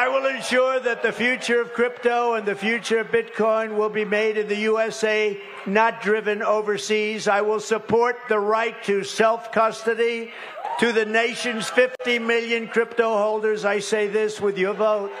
I will ensure that the future of crypto and the future of Bitcoin will be made in the USA, not driven overseas. I will support the right to self custody to the nation's 50 million crypto holders. I say this with your vote.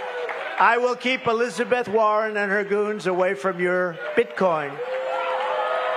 I will keep Elizabeth Warren and her goons away from your Bitcoin.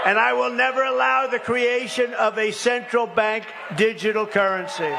And I will never allow the creation of a central bank digital currency.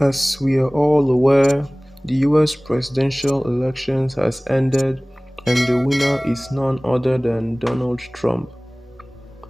As we are all aware, the US presidential elections has ended and the winner is none other than Donald Trump.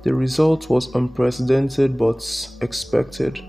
The result was unprecedented but expected.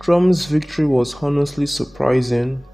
Trump's victory was honestly surprising,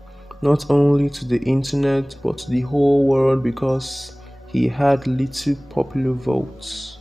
not only to the internet but to the whole world because he had little popular votes,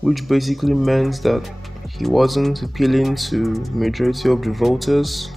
which basically meant that he wasn't appealing to majority of the voters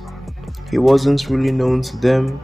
he wasn't really known to them,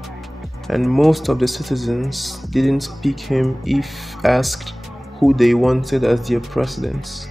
and most of the citizens didn't pick him if asked who they wanted as their president.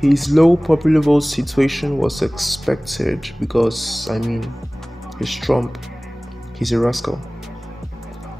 His low popular vote situation was expected because, I mean, he's Trump, he's a rascal.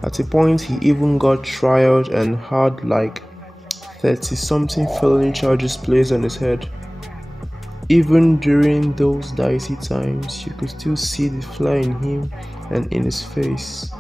At a point, he even got tried and had like 30 something felony charges placed on his head. Even during those dicey times, you could still see the fly in him and in his face.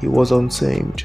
He was untamed.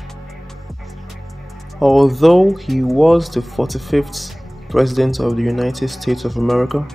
Although he was the 45th President of the United States of America,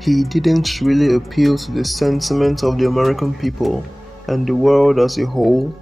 he didn't really appeal to the sentiment of the American people and the world as a whole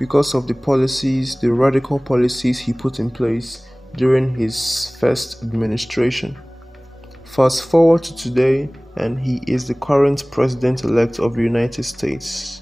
because of the policies, the radical policies he put in place during his first administration. Fast forward to today, and he is the current president elect of the United States.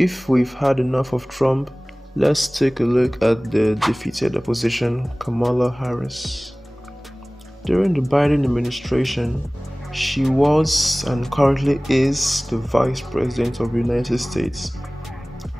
If we've had enough of Trump, let's take a look at the defeated opposition, Kamala Harris. During the Biden administration, she was and currently is the vice president of the United States.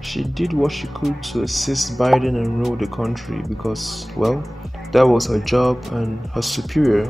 She did what she could to assist Biden and rule the country because, well, that was her job and her superior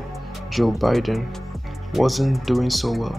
Joe Biden wasn't doing so well.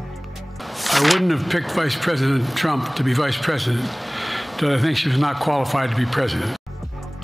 I wouldn't have picked Vice President Trump to be vice president, but I think she was not qualified to be president.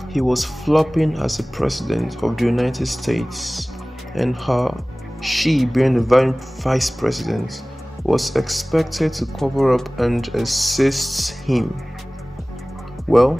He was flopping as a president of the United States, and her, she being the vice president, was expected to cover up and assist him. Well,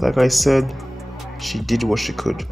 like I said, she did what she could.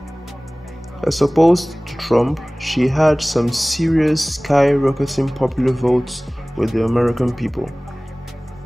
As opposed to Trump, she had some serious skyrocketing popular votes with the American people.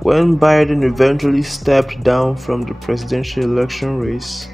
When Biden eventually stepped down from the presidential election race,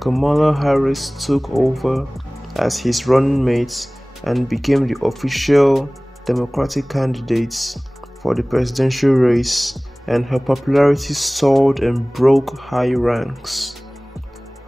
Kamala Harris took over as his running mate and became the official Democratic candidate for the presidential race, and her popularity soared and broke high ranks.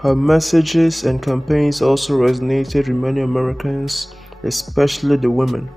Her messages and campaigns also resonated with many Americans, especially the women.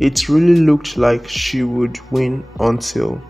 It really looked like she would win until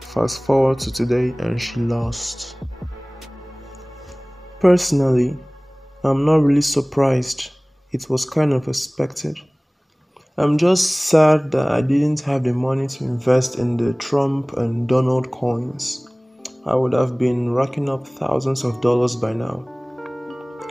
fast forward to today and she lost. Personally, I'm not really surprised. It was kind of expected. I'm just sad that I didn't have the money to invest in the Trump and Donald coins. I would have been racking up thousands of dollars by now.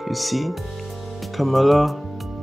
You see, Kamala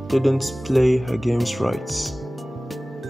didn't play her games right.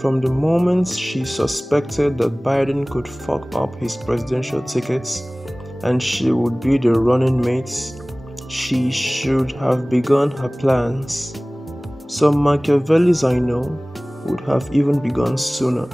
From the moment she suspected that Biden could fuck up his presidential tickets and she would be the running mate, she should have begun her plans. Some Machiavellis I know would have even begun sooner.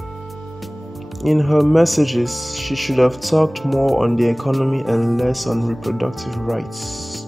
In her messages, she should have talked more on the economy and less on reproductive rights.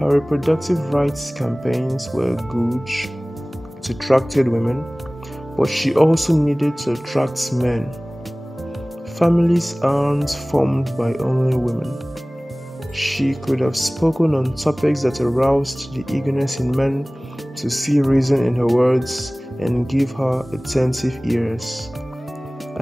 Her reproductive rights campaigns were good, it attracted women, but she also needed to attract men. Families aren't formed by only women. She could have spoken on topics that aroused the eagerness in men to see reason in her words and give her attentive ears.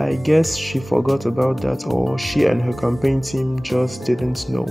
I guess she forgot about that, or she and her campaign team just didn't know.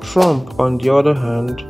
Trump, on the other hand,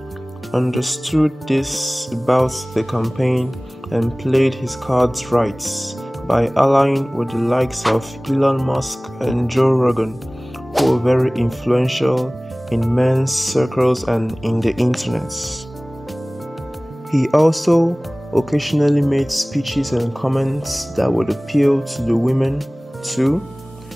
understood this about the campaign and played his cards right by allying with the likes of Elon Musk and Joe Rogan, who are very influential in men's circles and in the internet. He also occasionally made speeches and comments that would appeal to the women too,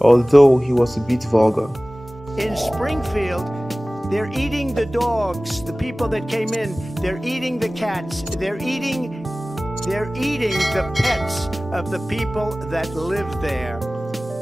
although he was a bit vulgar. In Springfield, they're eating the dogs, the people that came in, they're eating the cats, they're eating they're eating the pets of the people that live there.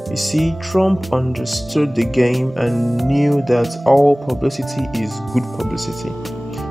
You see, Trump understood the game and knew that all publicity is good publicity.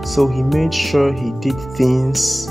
So he made sure he did things,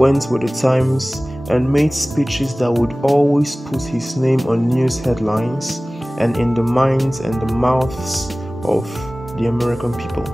went with the times, and made speeches that would always put his name on news headlines and in the minds and the mouths of the American people.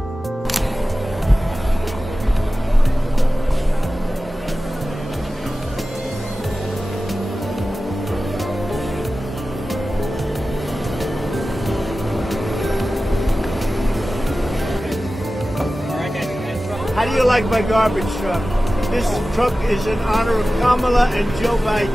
How do you like my garbage truck? This truck is in honor of Kamala and Joe Biden.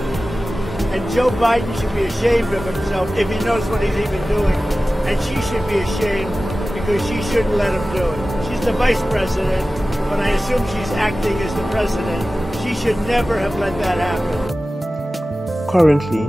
And Joe Biden should be ashamed of himself if he knows what he's even doing. And she should be ashamed because she shouldn't let him do it. She's the vice president, but I assume she's acting as the president. She should never have let that happen. Currently,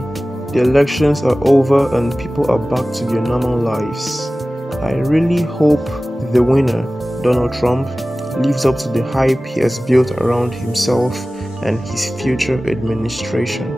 the elections are over and people are back to their normal lives. I really hope the winner, Donald Trump, lives up to the hype he has built around himself and his future administration.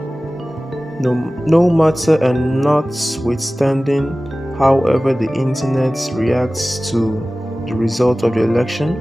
No, no matter and notwithstanding, however, the internet reacts to the result of the election,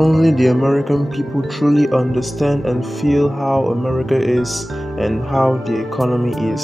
only the American people truly understand and feel how America is and how the economy is.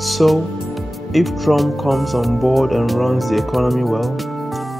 So, if Trump comes on board and runs the economy well,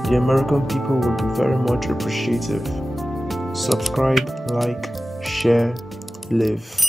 the American people will be very much appreciative. Subscribe, like, share, live.